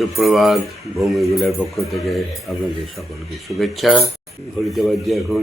সুপ্রভাত ভৌমিগুলের পক্ষ থেকে আপনাদের সকলকে শুভেচ্ছা। ঘড়িতে বাজছে এখন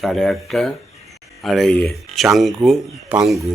সাড়ে আটটা আর এই চাঙ্কু পাঙ্কু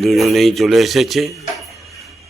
দুজনেই চলে এসেছে।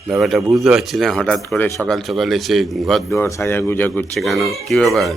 ব্যাপারটা বুঝতে পারছি না হঠাৎ করে সকাল সকাল এসে ঘর দুয়ার সাজা গুজা করছে কেন? কী ব্যাপার?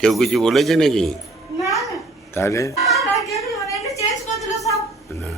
কেউ কিছু বলেছে নাকি? তাহলে? মানে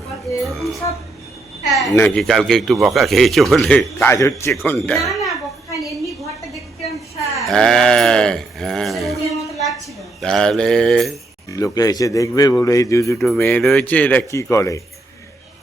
হ্যাঁ। নাকি কালকে একটু বকা খেয়েছো বলে কাজ হচ্ছে কোনটা না, না, বকা খাইনি, এমনি ঘরটা দেখতে কেমন সা- হ্যাঁ হ্যাঁ। তাহলে লোকে এসে দেখবে বলে এই দু দুটো মেয়ে রয়েছে, এরা কি করে?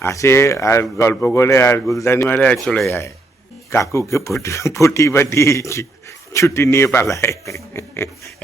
আসে আর গল্প করে আর গুলদানি মারে আর চলে যায়। কাকুকে পটি পটি পাটি ছুটি নিয়ে পালায়।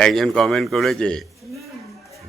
একজন কমেন্ট করেছে।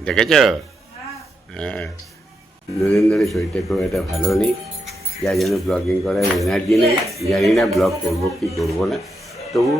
দেখেছ? হ্যাঁ। দুদিন ধরে শরীরটা খুব একটা ভালো নেই। যার জন্য ব্লগিং করার এনার্জি নেই। জানি না ব্লগ করব কি করব না। তবু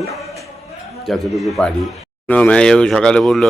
যতটুকু পারি। মেয়েবাবু সকালে বলল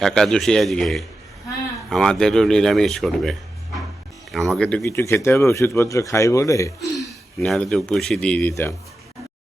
একাদশী আজকে। হ্যাঁ, আমাদেরও নিরামিষ করবে। আমাকে তো কিছু খেতে হবে ওষুধপত্র খাই বলে। নাহলে তো উপসী দিয়ে দিতাম।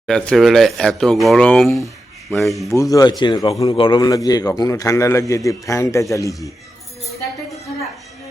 রাত্রেবেলায় এত গরম মানে বুঝতে পারছি না কখনো গরম লাগছে কখনো ঠান্ডা লাগছে দিয়ে ফ্যানটা চালিয়েছি।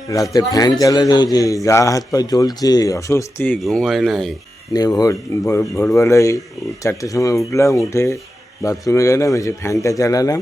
রাতে ফ্যান চালাতে হয়েছে গা হাত পা চলছে অস্বস্তি ঘুম হয় নাই। নিয়ে ভোর ভোর- ভোরবেলায় চারটের সময় উঠলাম উঠে বাথরুমে গেলাম এসে ফ্যানটা চালালাম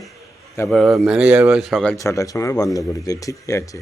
তারপর ম্যানেজার বলে সকাল ছটার সময় বন্ধ করেছে ঠিকই আছে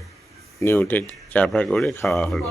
নিয়ে উঠে চাপা করে খাওয়া হলো।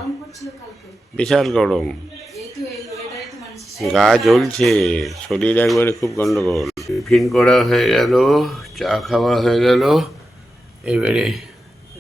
বিশাল গরম। গা জ্বলছে শরীর একবারে খুব গন্ডগোল। টিফিন করা হয়ে গেল চা খাওয়া হয়ে গেল এবারে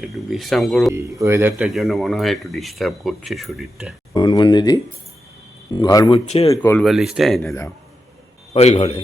একটু বিশ্রাম করো ওয়েদারটার জন্য মনে হয় একটু ডিস্টার্ব করছে শরীরটা। মনমন দিদি ঘর মুচ্ছে ওই কোল বালিশটা এনে দাও ওই ঘরে।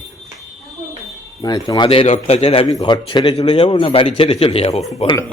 মানে তোমাদের অত্যাচার আমি ঘর ছেড়ে চলে যাব না বাড়ি ছেড়ে চলে যাব? বলো।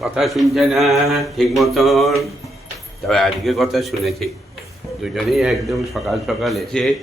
কথা শুনছে না ঠিক মতন। তবে আজকে কথা শুনেছি। দুজনেই একদম সকাল সকাল এসে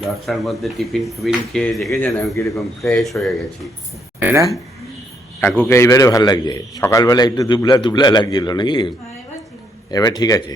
দশটার মধ্যে টিফিন টিফিন খেয়ে দেখেছেন আমি কীরকম ফ্রেশ হয়ে গেছি। তাই না? কাকুকে এইবারে ভালো লাগছে? সকালবেলা একটু দুবলা দুবলা লাগছিল নাকি? হ্যাঁ, এবার ঠিক আছে।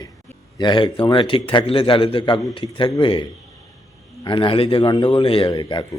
যাই হোক তোমরা ঠিক থাকলে তাহলে তো কাকু ঠিক থাকবে। আর নাহলে যে গন্ডগোল হয়ে যাবে কাকু।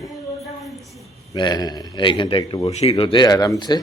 হ্যাঁ হ্যাঁ এইখানটা একটু বসি রোদে আরামসে।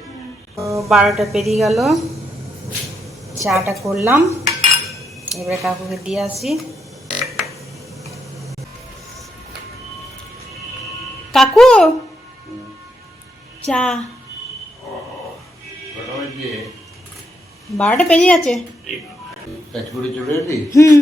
বারোটা পেরিয়ে গেল। চাটা করলাম। এবারে কাকুকে দিয়ে আসি। কাকু! চা। বারোটা পেরিয়ে আছে হুম।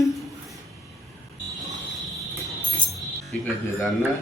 ঠিক আছে রান্না?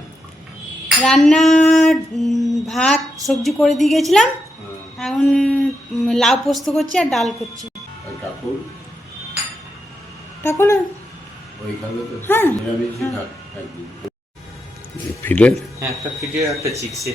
রান্না ভাত সবজি করে দিয়ে গেছিলাম। হ্যাঁ, এখন লাউ পোস্ত করছি আর ডাল করছি। হ্যাঁ। ফিলের হ্যাঁ। একটা ফিটে একটা চিকসে।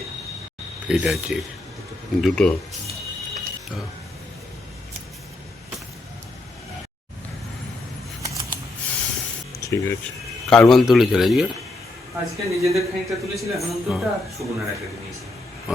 দুটো? ঠিক আছে। কারবান তুলেছিল আজকে? আজকে নিজেদের খানিকটা তুলেছিলাম হেমন্তটা আর সুগুনার একটা নিয়েছি।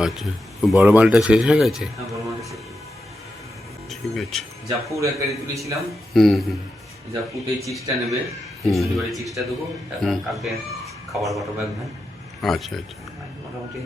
আচ্ছা বড় মালটা শেষ হয়ে গেছে? হ্যাঁ বড় মাঠে সে ঠিক আছে। জাপুর এক গাড়ি তুলেছিলাম। হুম হুম। এই চিপসটা নেবে। শনিবারে চিপসটা দেবো কালকে খাবার বাটো ব্যাগ নেয় আচ্ছা। আচ্ছা মোটামুটি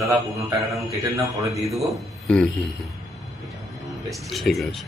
দাদা পুরোনো টাকাটা আমি কেটে না পরে দিয়ে দেবো। হুম হুম হুম। ঠিক আছে।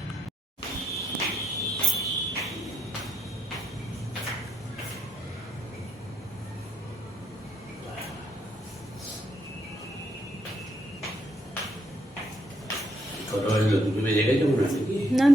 বাজলো দুটো বেজে গেছে মনে হয়? না।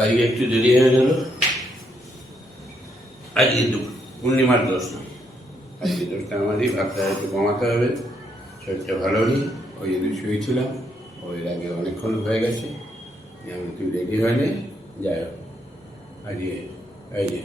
আজকে একটু দেরি হয়ে গেল। আজকে পূর্ণিমার দোষ না আজকে দোষটা আমারই ভাতটা একটু কমাতে হবে। শরীরটা ভালো নেই ওই জন্য শুয়েছিলাম। ওই আগে অনেকক্ষণ হয়ে গেছে। যেমন তুই রেডি হয়নি যাই হোক। আজকে এই যে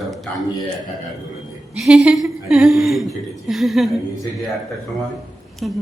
সব টাঙিয়ে একাকার করে দে। আজকে প্রচুর খেটেছি। আজকে এসেছে সময়।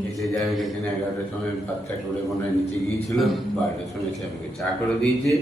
এসে যাই হোক এখানে এগারোটার সময় ভাতটা করে মনে হয় নিচে গিয়েছিল বারোটার সময় এসে আমাকে চা করে দিয়েছে।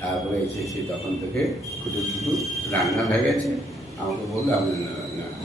তারপরে এসে এসে তখন থেকে খুটু খুটু রান্না হয়ে গেছে। আমাকে বলল আমি না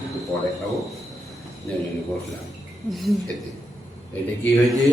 একটু পরে খাব। জন্য বসলাম। খেতে। এটা কি হয়েছে?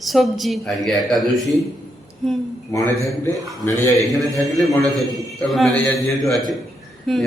সবজি। আজকে একাদশী। মনে থাকলে ম্যানেজার এখানে থাকলে মনে থাকবে তখন ম্যানেজার যেহেতু আছে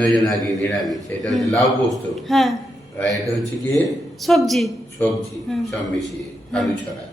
ওই জন্য আজকে নিরামিষ। এটা হচ্ছে লাউ পোস্ত। হ্যাঁ। আর এটা হচ্ছে কি? সবজি। সবজি সব মিশিয়ে আলু ছড়া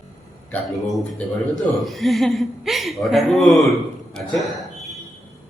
টাকলু বাবু খেতে পারবে তো? ও ঠাকুর আচ্ছা।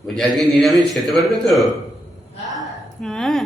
বলছি আজকে নিরামিষ খেতে পারবে তো? হ্যাঁ।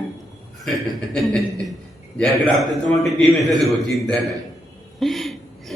যাক রাত্রে তোমাকে ডিম এনে দেবো চিন্তা নেই।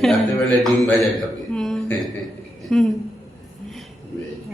রাত্রেবেলা ডিম ভাজা খাবে।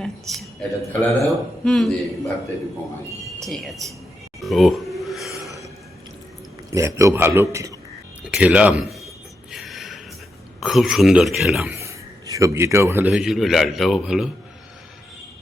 আচ্ছা। এটা থালা দাও ভাতটা একটু কমাই। ঠিক আছে। ও এত ভালো খেলাম। খুব সুন্দর খেলাম। সবজিটাও ভালো হয়েছিল, ডালটাও ভালো।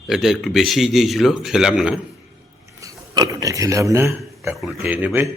এটা একটু বেশিই দিয়েছিল, খেলাম না। অতটা খেলাম না, ঠাকুর খেয়ে নেবে।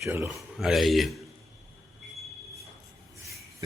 চলো, আর এই যে।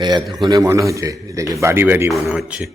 এতক্ষণে মনে হচ্ছে, এটাকে বাড়ি বাড়ি মনে হচ্ছে।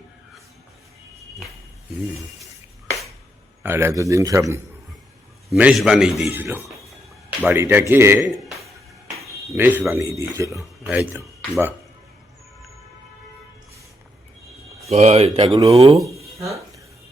আর এতদিন সব মেষ বানিয়ে দিয়েছিল। বাড়িটাকে মেষ বানিয়ে দিয়েছিল এই তো? বাহ। এটাগুলো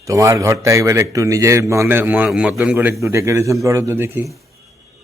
তোমার ঘরটা এবার একটু নিজের মনে মতন করে একটু ডেকোরেশন করো তো দেখি।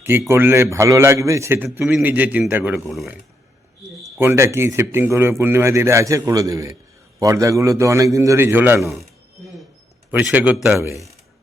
কি করলে ভালো লাগবে সেটা তুমি নিজে চিন্তা করে করবে। কোনটা কি শিফটিং করবে? পূর্ণিমা দিলে আছে করে দেবে। পর্দাগুলো তো অনেক দিন ধরেই ঝোলানো। পরিষ্কার করতে হবে।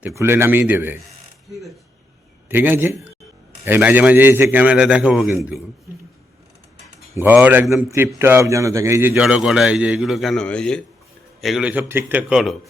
তো খুলে নামিয়ে দেবে। ঠিক আছে? এই মাঝে মাঝে এসে ক্যামেরা দেখাবো কিন্তু। ঘর একদম টিপটপ যেন থাকে। এই যে জড়ো করা এই যে এগুলো কেন? এই যে এগুলো সব ঠিকঠাক করো।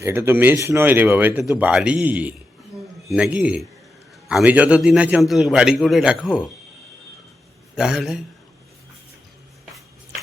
এটা তো মেস নয় রে বাবা এটা তো বাড়ি। নাকি? আমি যতদিন আছি অন্তত বাড়ি করে রাখো। তাহলে?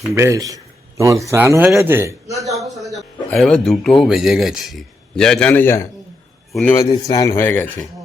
বেশ তোমার স্নান হয়ে গেছে? আরে এবার দুটোও বেজে গেছি। যা জানে যা। পূর্ণিমা দিন স্নান হয়ে গেছে। ওই যে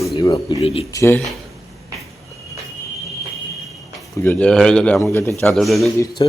পূর্ণিমা পুজো দিচ্ছে পুজো দেওয়া হয়ে গেলে আমাকে একটা চাদর এনে দিচ্ছে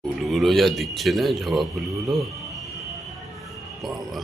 ফুলগুলো যা দিচ্ছে না জবা ফুলগুলো বাবা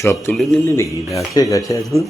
সব তুলে নিলি নাকি না আছে গেছে এখন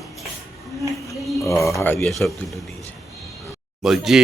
ও আজকে সব তুলে নিয়েছে বলছি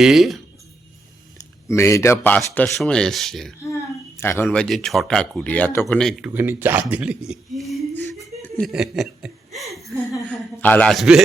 মেয়েটা পাঁচটার সময় এসছে। এখন বাজে ছটা কুড়ি। এতক্ষণে একটুখানি চা দিলি। আর আসবে?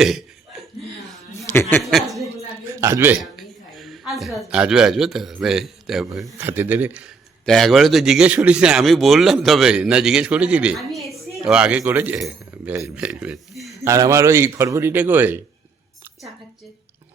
আসবে? আসবে আসবে তো খাতে দেবে। তা একবারে তো জিজ্ঞেস করিস না আমি বললাম তবে না জিজ্ঞেস করেছিলি? ও আগে করেছে? বেশ বেশ বেশ আর আমার ওই ফরফরিটা কই?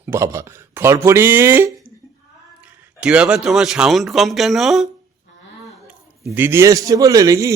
বাবা ফরফরি? কি ব্যাপার তোমার সাউন্ড কম কেন? দিদি এসছে বলে নাকি?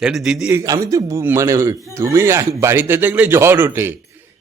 তাহলে দিদি, আমি তো মানে তুমি বাড়িতে দেখলে ঝড় ওঠে।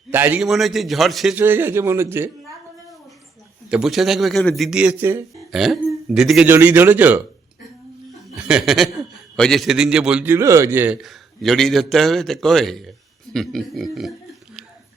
তাই আজকে মনে হচ্ছে ঝড় শেষ হয়ে গেছে মনে হচ্ছে। তা বসে থাকবে কেন? দিদি এসছে। হ্যাঁ? দিদিকে জড়িয়ে ধরেছ? ওই যে সেদিন যে বলছিল যে জড়িয়ে ধরতে হবে, তা কয়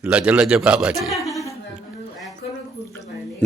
লজা লজা ভাব আছে।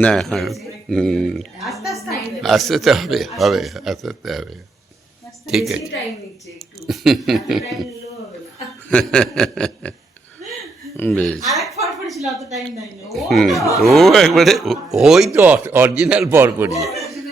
না হ্যাঁ। আস্তে আস্তে হবে হবে, আস্তে আস্তে হবে। ঠিক আছে বেশ আরেক ফরফরি ছিল অত টাইম নাই হুম, ও একবারে ওই তো অরিজিনাল ফরফরি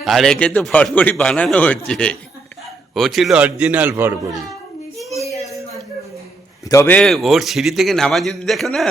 আর একে তো ফরফরি বানানো হচ্ছে। ও ছিল অরিজিনাল ফরফরি তবে ওর সিঁড়ি থেকে নামা যদি দেখো না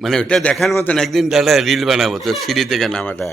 মানে ওটা দেখার মতন একদিন দাদা রিল বানাবো তো সিঁড়ি থেকে নামাটা।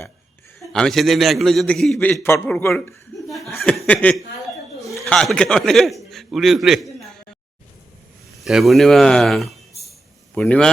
আমি সেদিন এখনও যদি দেখি বেশ ফরফর কর। হালকা মানে উড়ে উড়ে এ পূর্ণিমা পূর্ণিমা?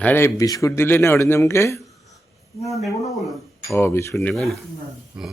হ্যাঁ রে বিস্কুট দিলে না অরিন্দমকে ও বিস্কুট নেবে না? ও।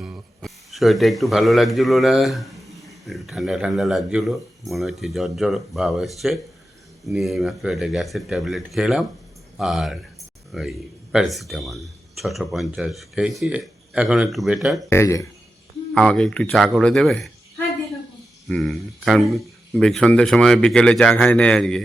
শরীরটা একটু ভালো লাগছিল না? একটু ঠান্ডা ঠান্ডা লাগছিল মনে হচ্ছে জ্বর জ্বর ভাব এসছে নিয়ে এইমাত্র একটা গ্যাসের ট্যাবলেট খেলাম আর ওই প্যারাসিটামল ছশো পঞ্চাশ খেয়েছি এখন একটু বেটার। এই যে আমাকে একটু চা করে দেবে? হুম কারণ সন্ধ্যের সময় বিকেলে চা খাই না আজকে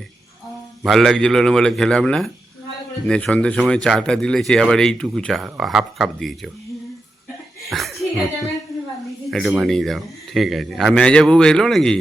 ভালো লাগছিল না বলে খেলাম না। সন্ধ্যের সময় চাটা দিলেছি আবার এইটুকু চা হাফ কাপ দিয়েছ। একটু মানিয়ে দাও ঠিক আছে। আর মেজাবু এলো নাকি?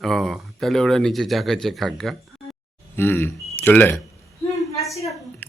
ও তাহলে ওরা নিচে চা খাচ্ছে খাগা হুম চললে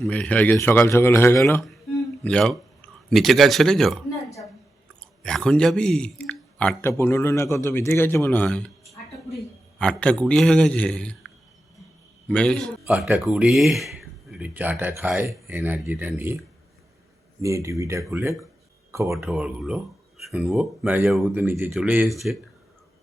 বেশ আজকে সকাল সকাল হয়ে গেল। যাও। নিচে কাজ সেরে যাও না যাব। এখন যাবি? আটটা পনেরো না কত বেজে গেছে মনে হয়। আটটা কুড়ি। আটটা কুড়ি হয়ে গেছে? বেশ। আটটা কুড়ি একটু চাটা খায় এনার্জিটা নিয়ে নিয়ে টিভিটা খুলে খবর টবরগুলো শুনব। ম্যানেজারবাবু তো নিচে চলে এসছে।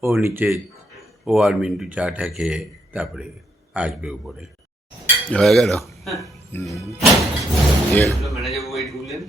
ও নিচে ও আর মিন্টু চাটা খেয়ে তারপরে আসবে উপরে। হয়ে গেল? হুম ইয়ে, ম্যানেজার ওয়েট বললেন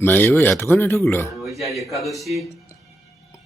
ম্যানেজারবাবু এতক্ষণে ঢুকলো? ওই যে একাদশী।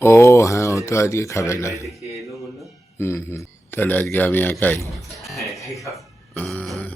ও হ্যাঁ ও তো আজকে খাবে না। হুম হুম তাহলে আজকে আমি একাই। হ্যাঁ।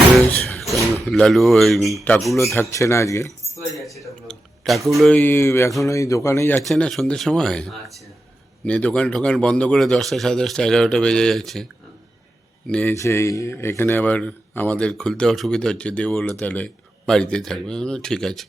বেশ লালু ওই টাকুলো থাকছে না আজকে? টাকুলো ওই এখন ওই দোকানে যাচ্ছে না সন্ধ্যের সময়? আচ্ছা। নিয়ে দোকান টোকান বন্ধ করে দশটা সাড়ে দশটা এগারোটা বেজে যাচ্ছে। নিয়ে সেই এখানে আবার আমাদের খুলতে অসুবিধা হচ্ছে দিয়ে বলল তাহলে বাড়িতে থাকবে। ঠিক আছে।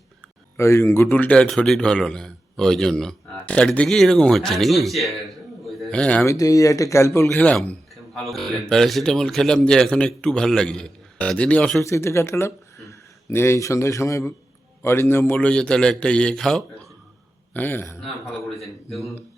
ওই গুটুলটার শরীর ভালো না ওই জন্য। চারিদিকেই এরকম হচ্ছে নাকি? আর, weather হ্যাঁ আমি তো এই একটা ক্যালপল খেলাম। প্যারাসিটামল খেলাম যে এখন একটু ভালো লাগছে। সারাদিনই অস্বস্তিতে কাটালাম। নিয়ে এই সন্ধ্যার সময় অরিন্দম বলল যে তাহলে একটা ইয়ে খাও। হ্যাঁ। ভালো করেছেন।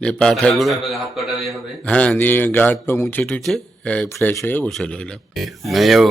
নিয়ে পা ঠাকুর সকালে হাত কাটা ইয়ে হবে? হ্যাঁ নিয়ে গা হাত পা মুছে টুছে ফ্রেশ হয়ে বসে রইলাম। মেয়েও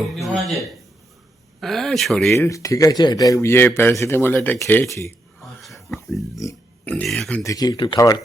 হ্যাঁ শরীর ঠিক আছে এটা ইয়ে প্যারাসিটামল এটা খেয়েছি। নিয়ে এখন দেখি একটু খাবার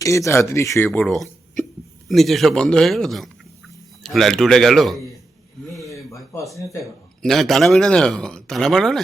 খেয়ে তাড়াতাড়ি শুয়ে পড়ো? নিচে সব বন্ধ হয়ে গেল তো? লাড্ডুটা গেল? না তালা মেরে দাও। তালা মারো না?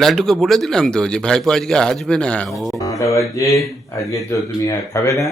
লাড্ডুকে বলে দিলাম তো যে ভাইপো আজকে আসবে না। ও নটা বাজে আজকে তো তুমি আর খাবে না।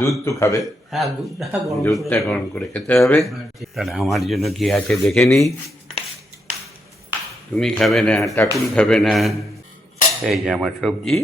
দুধ তো খাবে। হ্যাঁ দুধটা গরম করে দুধটা গরম করে খেতে হবে। তাহলে আমার জন্য কি আছে দেখে নি। তুমি খাবে না টাকুল খাবে না। এই যে আমার সবজি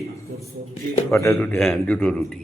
কটা রুটি? হ্যাঁ দুটো রুটি।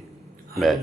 ব্যাস।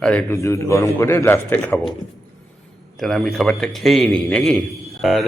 আর একটু দুধ গরম করে লাস্টে খাব। তাহলে আমি খাবারটা খেয়েই নিই নাকি? আর।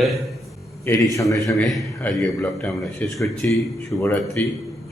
এরই সঙ্গে সঙ্গে আজকে ব্লগটা আমরা শেষ করছি। শুভরাত্রি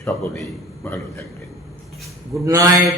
সকলেই ভালো থাকবেন। Good night.